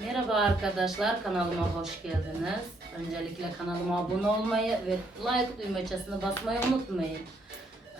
Merhaba arkadaşlar kanalıma hoş geldiniz. Öncelikle kanalıma abone olmayı ve like düğmesine basmayı unutmayın.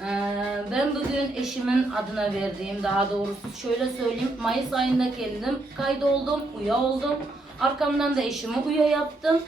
Ee, ben bugün eşimin adına verdiğim daha doğrusu şöyle söyleyeyim Mayıs ayında kendim kaydoldum, üye oldum. Arkamdan da eşimi üye yaptım.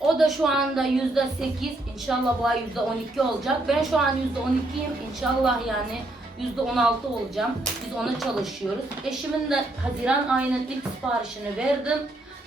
O da şu anda yüzde sekiz, inşallah bu ay yüzde on iki olacak. Ben şu an yüzde on ikiyim, inşallah yani yüzde on altı olacağım. Biz ona çalışıyoruz. Eşimin de Haziran ayının ilk siparişini verdim.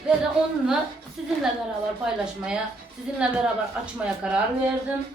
Ve de onunla sizinle beraber paylaşmaya, sizinle beraber açmaya karar verdim.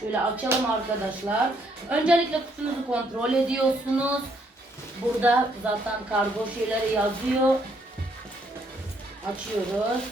Şöyle açalım arkadaşlar. Öncelikle kutunuzu kontrol ediyorsunuz. Burada zaten kargo şeyleri yazıyor. Açıyoruz.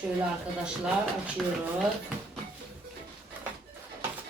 Şöyle arkadaşlar açıyoruz.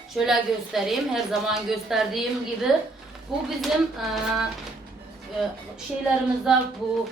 Şöyle göstereyim. Her zaman gösterdiğim gibi. Bu bizim eee, e, şeylerimize bu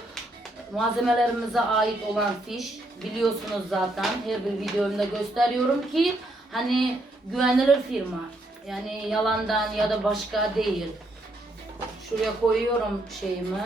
malzemelerimize ait olan fiş. Biliyorsunuz zaten her bir videomda gösteriyorum ki hani güvenilir firma. Yani yalandan ya da başka değil. Şuraya koyuyorum şeyimi.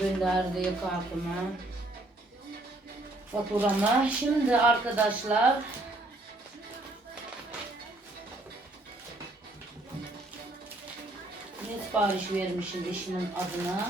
Gönderdiği kartımı faturamı şimdi arkadaşlar ne sipariş vermişim eşimin adına.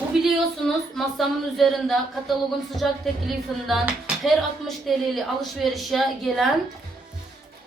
Bu biliyorsunuz masamın üzerinde katalogun sıcak teklifinden her 60 TL'li alışverişe gelen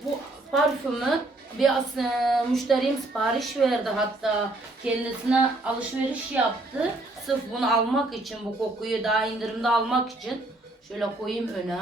bu parfümü bir e, müşterim sipariş verdi hatta kendisine alışveriş yaptı. Sırf bunu almak için bu kokuyu daha indirimde almak için şöyle koyayım öne.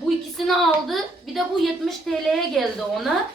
Bu ikisini aldı. Bir de bu 70 TL'ye geldi ona.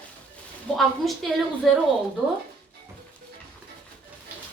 Bu 60 TL üzeri oldu.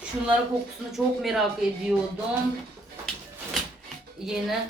Şunların kokusunu çok merak ediyordum. Yine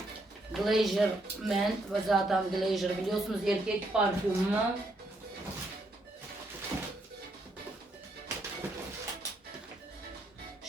Glacier Man ve zaten Glacier biliyorsunuz erkek parfümü.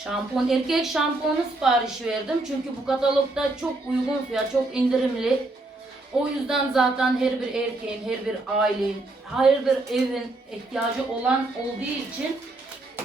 Şampuan, erkek şampuanı sipariş verdim. Çünkü bu katalogda çok uygun fiyat, çok indirimli. O yüzden zaten her bir erkeğin, her bir ailenin, her bir evin ihtiyacı olan olduğu için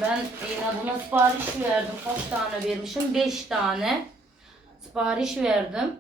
ben yine buna sipariş verdim. Kaç tane vermişim? 5 tane sipariş verdim.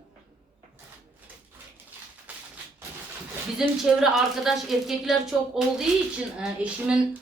Bizim çevre arkadaş erkekler çok olduğu için e, eşimin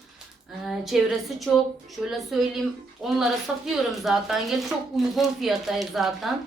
e, çevresi çok. Şöyle söyleyeyim onlara satıyorum zaten. Gel çok uygun fiyata zaten.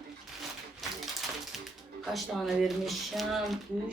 Kaç tane vermişim?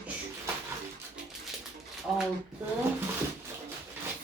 3 6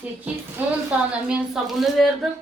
8 10 tane men sabunu verdim.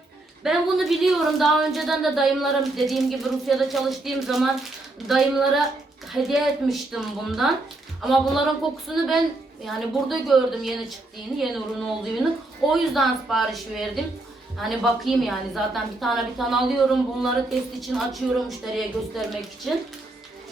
Ben bunu biliyorum. Daha önceden de dayımlara dediğim gibi Rusya'da çalıştığım zaman dayımlara hediye etmiştim bundan. Ama bunların kokusunu ben yani burada gördüm yeni çıktığını, yeni ürün olduğunu. O yüzden sipariş verdim. Hani bakayım yani zaten bir tane bir tane alıyorum. Bunları test için açıyorum müşteriye göstermek için.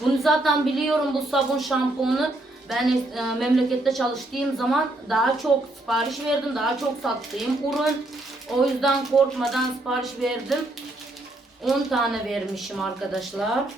Bunu zaten biliyorum bu sabun şampuanı. Ben e, memlekette çalıştığım zaman daha çok sipariş verdim. Daha çok sattığım ürün. O yüzden korkmadan sipariş verdim. 10 tane vermişim arkadaşlar.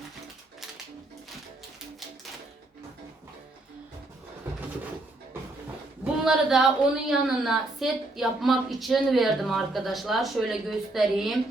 Bunları da onun yanına set yapmak için verdim arkadaşlar. Şöyle göstereyim.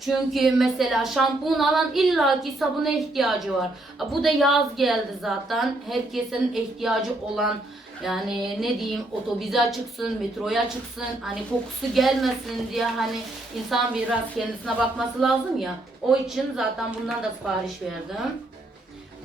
Çünkü mesela şampuan alan illaki sabuna ihtiyacı var. Bu da yaz geldi zaten. Herkesin ihtiyacı olan yani ne diyeyim otobüse çıksın, metroya çıksın. Hani kokusu gelmesin diye hani insan biraz kendisine bakması lazım ya. O için zaten bundan da sipariş verdim.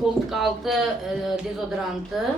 Koltuk altı e, dezodorantı.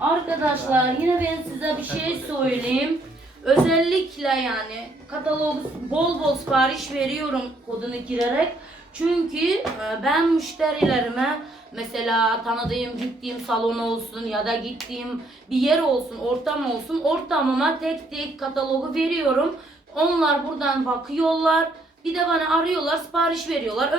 Arkadaşlar yine ben size bir şey söyleyeyim. Özellikle yani katalog bol bol sipariş veriyorum kodunu girerek. Çünkü e, ben müşterilerime mesela tanıdığım gittiğim salon olsun ya da gittiğim bir yer olsun, ortam olsun, ortamıma tek tek katalogu veriyorum. Onlar buradan bakıyorlar. Bir de bana arıyorlar, sipariş veriyorlar.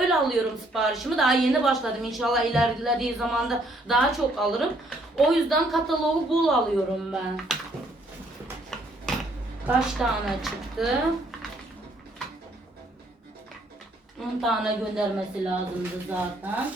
Öyle alıyorum siparişimi. Daha yeni başladım. İnşallah ilerlediği zaman da daha çok alırım. O yüzden katalogu bol alıyorum ben. Kaç tane çıktı? 10 tane göndermesi lazımdı zaten.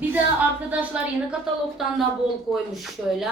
Bir de arkadaşlar yeni katalogdan da bol koymuş şöyle.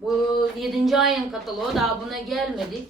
Bu 7. ayın kataloğu daha buna gelmedik.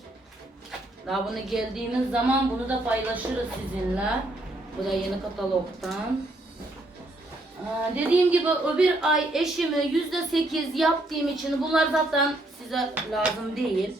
Daha buna geldiğimiz zaman bunu da paylaşırız sizinle. Bu da yeni katalogdan. Ee, dediğim gibi öbür ay eşimi yüzde sekiz yaptığım için bunlar zaten size lazım değil.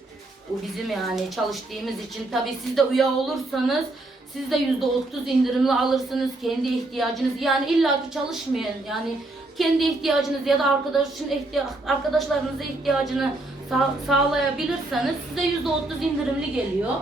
Bu bizim yani çalıştığımız için. Tabi siz de üye olursanız siz de yüzde otuz indirimli alırsınız kendi ihtiyacınız. Yani illaki çalışmayın. Yani kendi ihtiyacınız ya da arkadaşın ihtiya arkadaşlarınıza ihtiyacını sağ- sağlayabilirseniz size yüzde otuz indirimli geliyor.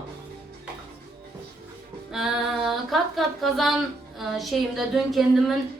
Ee, kat kat kazan e, şeyimde dün kendimin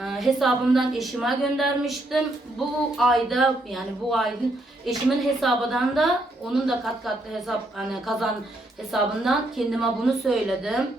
e, hesabımdan eşime göndermiştim. Bu ayda yani bu ayın eşimin hesabından da onun da kat katlı hesap hani kazan hesabından kendime bunu söyledim.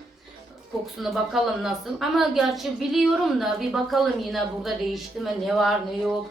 Kokusuna bakalım nasıl. Ama gerçi biliyorum da bir bakalım yine burada değişti mi ne var ne yok.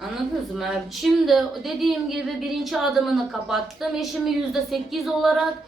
Anladınız mı? Şimdi dediğim gibi birinci adımını kapattım. Eşimi yüzde sekiz olarak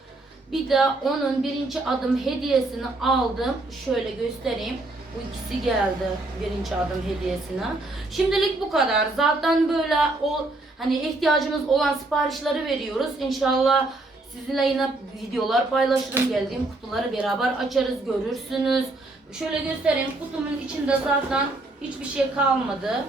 bir de onun birinci adım hediyesini aldım. Şöyle göstereyim. Bu ikisi geldi birinci adım hediyesine. Şimdilik bu kadar. Zaten böyle o hani ihtiyacımız olan siparişleri veriyoruz. İnşallah sizinle yine videolar paylaşırım. Geldiğim kutuları beraber açarız görürsünüz. Şöyle göstereyim. Kutumun içinde zaten hiçbir şey kalmadı.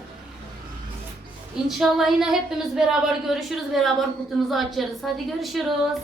İnşallah yine hepimiz beraber görüşürüz. Beraber kutumuzu açarız. Hadi görüşürüz.